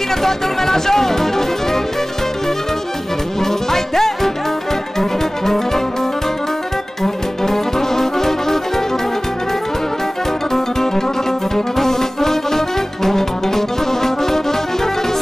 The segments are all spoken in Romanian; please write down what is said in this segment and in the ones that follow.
bine toată lumea la joc Haide!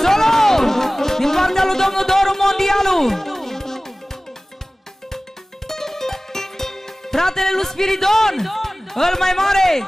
Solo! Din partea lui domnul Doru Mondialu Fratele lui Spiridon Îl mai mare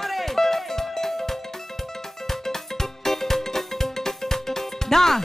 Da.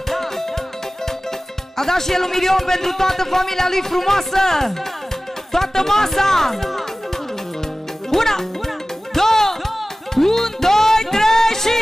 A dat și el un milion pentru toată familia lui frumoasă. Toată masa. Una, două, un, doi, trei și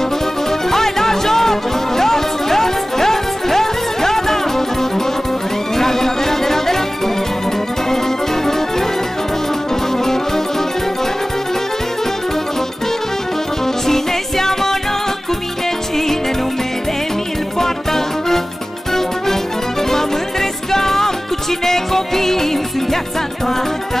viața toată.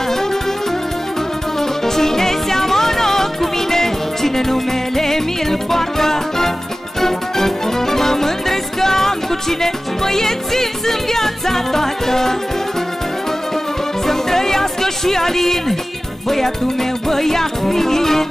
Cine seamănă cu mine, cine numele mi-l poartă. Mă mândresc că am cu cine băieții în viața toată. Să-mi trăiască și Alin, băiatul meu, băiat min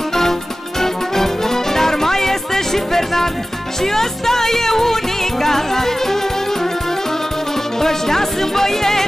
Dar mai este și Fernand și ăsta e unica Ăștia sunt băieții mei,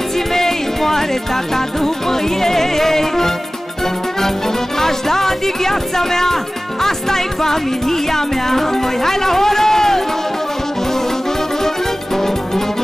moare tata după ei Aș da din viața mea, asta e familia mea Măi, hai la oră!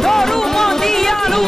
Doru Mondialu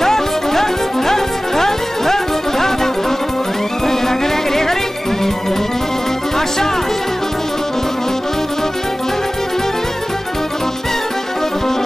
Toți, toți, toți, toți, toți, da, da Gări, gări, gări, gări. Așa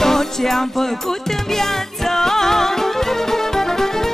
Tot ce am făcut în viață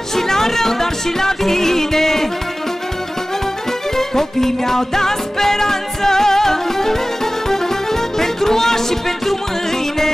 Și la rău, dar și la bine. Copiii mi-au dat speranță Pentru azi și pentru mâine.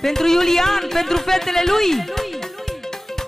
Pentru Iulian, pentru fetele lui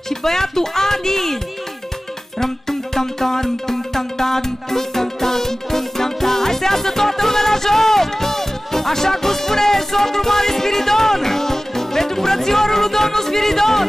Și băiatul Adi. Ram tum tam tam tum tam tam tum tam tam tum tam tam. Hai să iasă toată lumea la joc! Așa cum frățiorul lui domnul Spiridon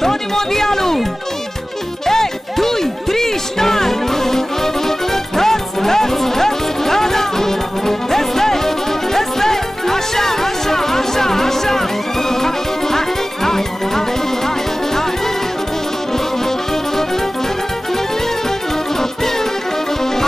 Toni Mondialu. Ei, dui, tri, ștar. Toți, toți, toți, da, da Este, este Așa, așa, așa, așa. Hai, hai, hai, hai, hai, hai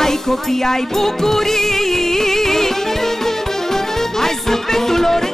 Ai copii, ai bucurii. Ai zâmbetul lor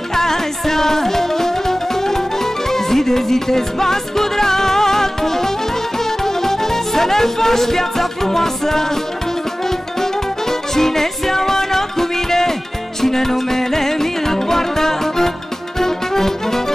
te zbați cu drag Să le faci viața frumoasă. Cine seamănă cu mine Cine numele mi-l poartă?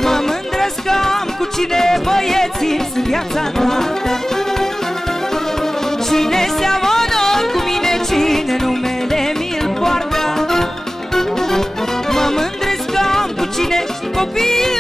Mă mândresc că am cu cine băieții în viața toată Cine seamănă cu mine, cine numele mi-l poartă? Mă mândresc că am cu cine copii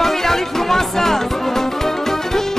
familia lui frumoasă.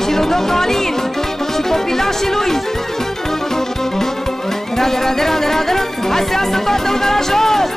Și lui domnul Alin și copilașii lui. Rade, rade, rade, rade, rade. Hai să iasă toată lumea la jos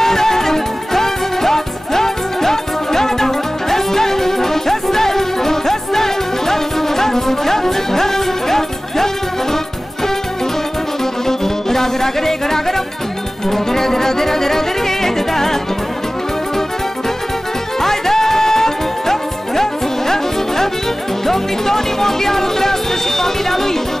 Domnul Toni Mondial trăiască și familia lui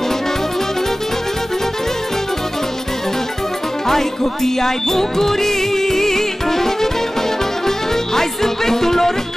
Ai copii, ai bucurii.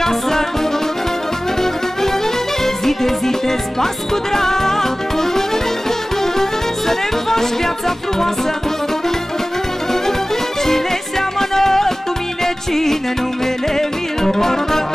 Acasă Zi de zi te spas cu drag. Să ne faci viața frumoasă. Cine seamănă cu mine, cine numele mi-l poartă.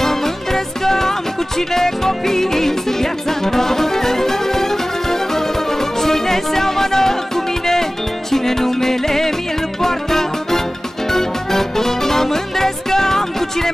Mă mândresc că am cu cine copii în viața noastră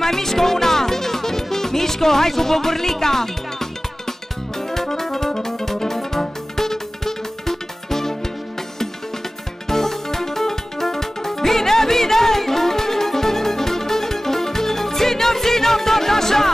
mai mișcă una. Mișco, hai cu bobârlica Bine, bine! Ține-o, ține-o tot așa.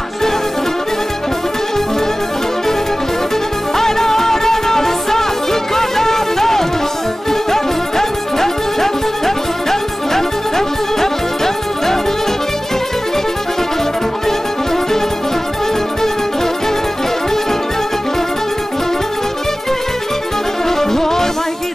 Hai la, la, la, lăsa încă o dată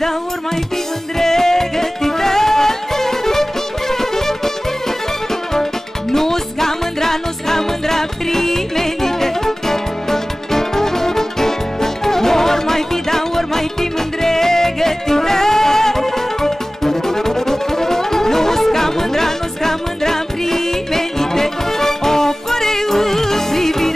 de urmă mai fi îndrept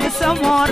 nesse amor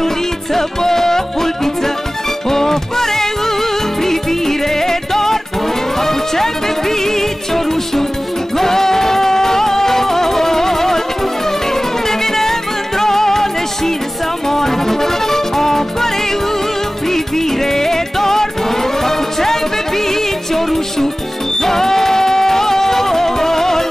luniță, bă, pulpiță O pare în privire doar Apuce pe piciorușul